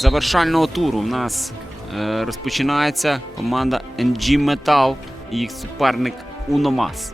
завершального туру у нас е, розпочинається команда NG Metal і їх суперник Уномас.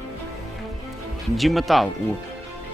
NG Metal у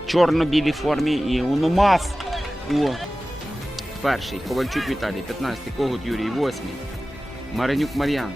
чорно-білій формі і Уномас у перший. Ковальчук Віталій, 15-й Когут Юрій, 8-й. Маринюк Мар'ян.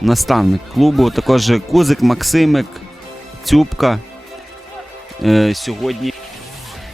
Наставник клубу, також Кузик, Максимик, Цюбка. Е, сьогодні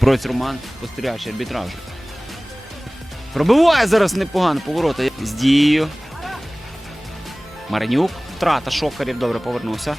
Проць Роман, спостерігач арбітражу. Пробиває зараз непогано поворота з дією. Маринюк. Втрата Шокарів добре повернувся.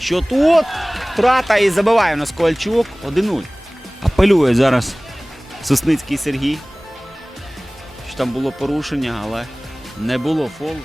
Що тут? Втрата і забиває у нас Ковальчук. 1-0. Апелює зараз Сосницький Сергій. Що там було порушення, але не було фолу.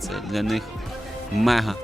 Це для них мега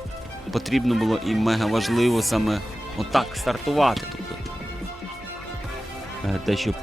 потрібно було і мега важливо саме отак стартувати. Тобто, е, те, щоб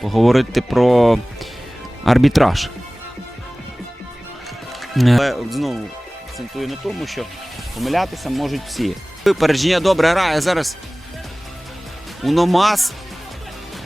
поговорити про арбітраж. Але знову акцентую на тому, що помилятися можуть всі. Випередження добре грає зараз Уномас.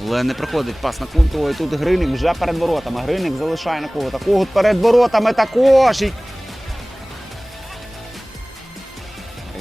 Але не проходить пас на Кунтова. І тут Гриник вже перед воротами. Гриник залишає на кого такого перед воротами також.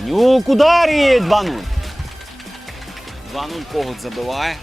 І... Гринюк ударить! 2-0. 2-0 Когут забиває.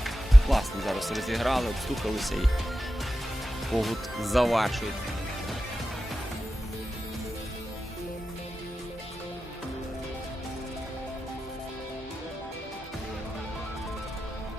Класно зараз розіграли, обстукалися і Когут завершує.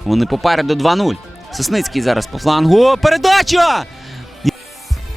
Вони попереду 2-0. Сосницький зараз по флангу. Передача!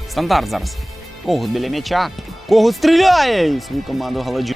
Стандарт зараз. Когут біля м'яча. Когут стріляє! І свою команду Галаджу.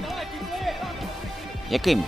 Яким?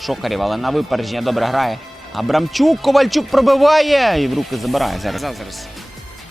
Шокарів, але на випередження добре грає. Абрамчук, Ковальчук пробиває і в руки забирає зараз. Зараз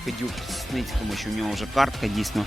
Федюк Сосницькому, що в нього вже картка дійсно.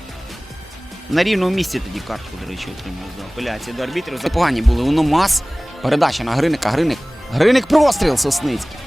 На рівному місці тоді картку, до речі, отримав за апеляції до арбітрів. Запогані були. Воно мас. Передача на Гриника. Гриник. Гриник простріл Сосницький.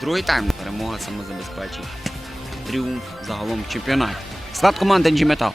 Другий тайм перемога самозабезпечить. Тріумф загалом в чемпіонаті. Склад команди NG Metal.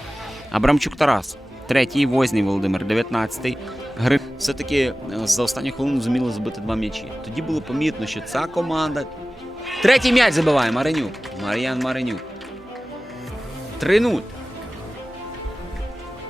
Абрамчук Тарас. Третій Возній Володимир, 19-й. Гри все-таки е, за останню хвилину зуміли забити два м'ячі. Тоді було помітно, що ця команда. Третій м'яч забиває Маринюк. Мар'ян Маринюк. 3-0.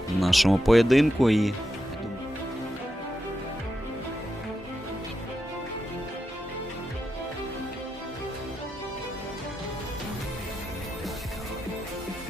В нашому поєдинку і.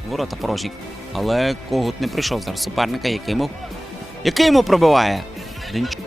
Ворота порожні. Але Когут не прийшов зараз суперника, Якимов. Якимов пробиває. Денчук.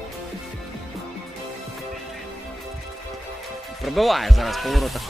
Пробиває зараз по воротах.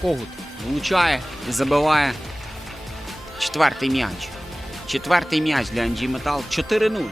Когут влучає і забиває четвертий м'яч. Четвертий м'яч для Анджі Метал. 4-0.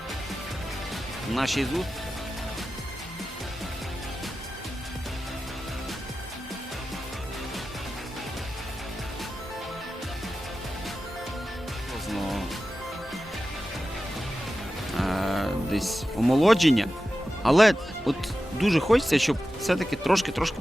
В нашій зустрічі. Десь омолодження. Але от дуже хочеться, щоб все-таки трошки-трошки.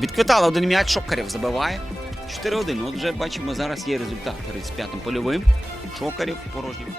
Відквитали один м'яч, Шокарів забиває. 4-1. От вже бачимо, зараз є результат 35-м польовим. Шокарів порожнім.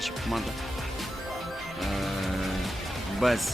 Щоб команда е- без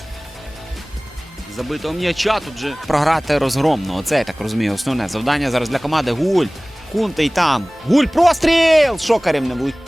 забитого м'яча тут же програти розгромно. Оце я так розумію. Основне завдання зараз для команди. Гуль. Кунтей там. Гуль простріл! Шокарів не влучив.